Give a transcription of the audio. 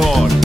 On.